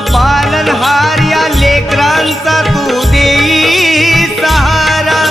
पालन हार या लेकरांचा तू देई सहारा.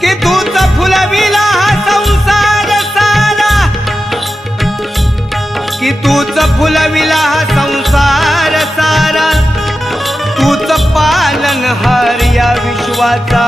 की तूच फुलविला हा संसार सारा. कि तूच फुलविला हा संसार सारा. तूच पालनहार या विश्वाचा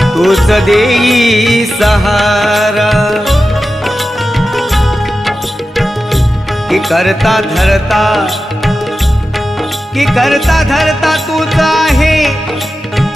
तूच देई सहारा. करता धरता. की करता धरता तूच आहे.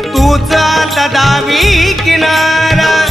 तूच आता दावी किनारा.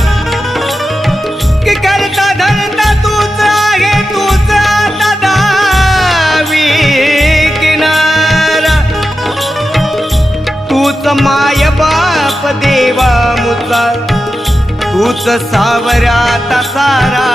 की करता धरता तूच आहे. तूच आता दावी किनारा. तूच माय बाप देवा मुचा. तूच सावराता सारा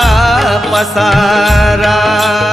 पसारा.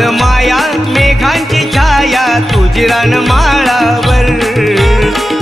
काळ माया मेघांची छाया तुझी माळावर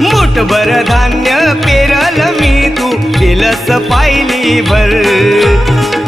मुठभर धान्य पेरल मी तू दिलस पायली भर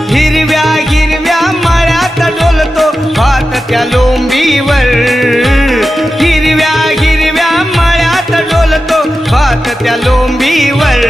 हिरव्या हिरव्या माळ्यात डोलतो हात त्या लोंबीवर. हिरव्या हिरव्या माळ्यात डोलतो हात त्या लोंबीवर.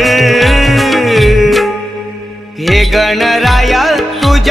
हे गणराया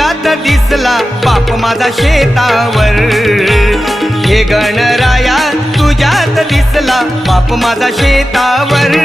तुझ्यात दिसला बाप माझा शेतावर. हे गणराया तुझ्यात दिसला बाप माझा शेतावर.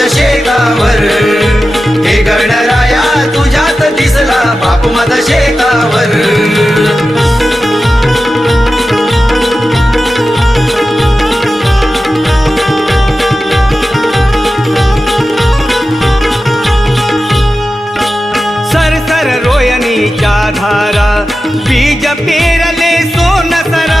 बीज पेरले सोनसरा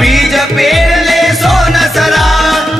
बीज पेरले सोन सरा.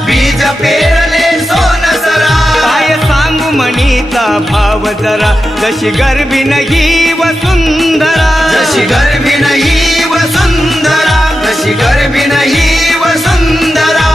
बीज पेरले सोन सरा. काय सांगू म्हणीचा भाव जरा. जशी गर्भी नाही वसुंधरा जशी गर्भी नाही वसुंधरा जशी गर्भी नाही वसुंधरा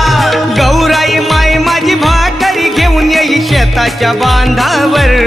गौराई माय माझी भाकरी घेऊन येई शेताच्या बांधावर.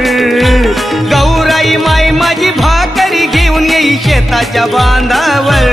येई बांधावर.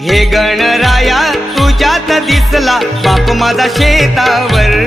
हे गणराया तुझ्यात दिसला बाप माझा शेतावर.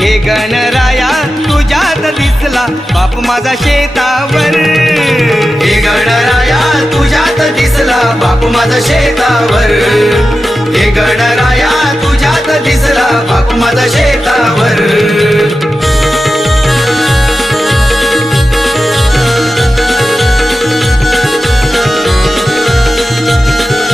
हे गणराया तुझ्यात दिसला बाप माझा शेतावर. हे गणराया तुझ्यात दिसला बाप माझा शेतावर. हे गणराया तुझ्यात दिसला बाप माझा शेत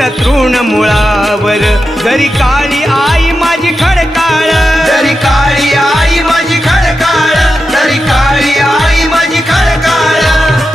बीजांकुर तृण मुळावर. जरी काळी आई माझी खडकाळ. जरी काळी आई माझी खडकाळ. जरी काळी आई माझी खडकाळ.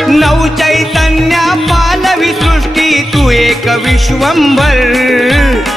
नऊ चैतन्या पालवी सृष्टी तू एक विश्वंभर.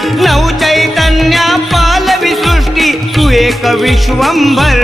नऊ चैतन्या पालवी सृष्टी तू एक विश्वंभर.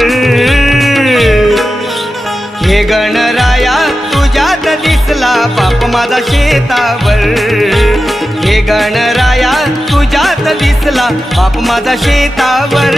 हे गणराया तुझ्यात दिसला बाप माझा शेतावर. हे गणराया तुझ्यात दिसला बाप माझा शेतावर.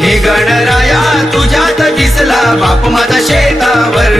हे गणराया तुझ्यात दिसला बाप माझा शेतावर.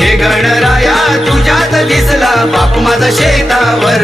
हे गणराया तुझ्यात दिसला बाप माझा शेतावर.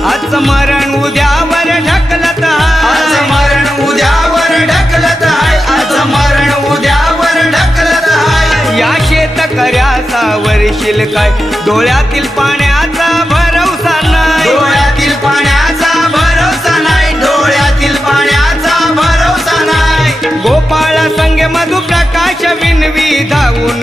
आज मरण उद्यावर ढकलत आज हाय मरण उद्यावर ढकलत आज मरण उद्यावर ढकलत आहे. या शेतकऱ्याचा वरशील काय? डोळ्यातील पाण्याचा भरवसा नाही. डोळ्यातील पाण्याचा भरोसा नाही. डोळ्यातील पाण्याचा भरोसा नाही. गोपाळा संगे मधु प्रकाश विनवी धावून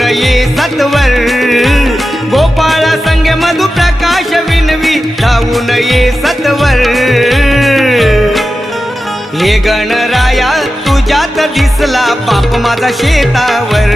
ये सत्वर. गोपाळा संगे मधु प्रकाश विनवी धावून ये सत्वर. हे गणराया तुझ्यात दिसला बाप माझा शेतावर.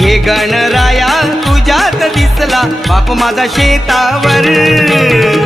हे गणराया तुझ्यात दिसला बाप माझा शेतावर.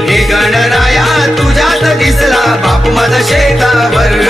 हे गणराया तुझ्यात दिसला बाप माझा शेतावर.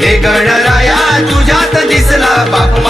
हे गणराया तुझ्यात दिसला बाप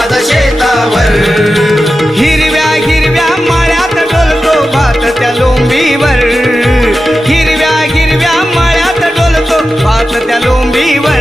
त्या लोंबीवर.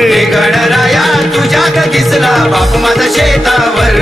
हे गणराया तुझ्यात दिसला बाप माझा शेतावर.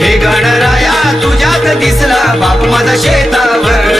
हे गणराया तुझ्यात दिसला बाप माझा शेतावर.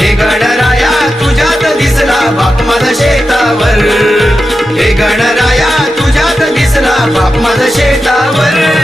हे गणराया तुझ्यात दिसला बाप माझा शेतावर. हे गणराया तुझ्यात दिसला बाप माझा शेतावर.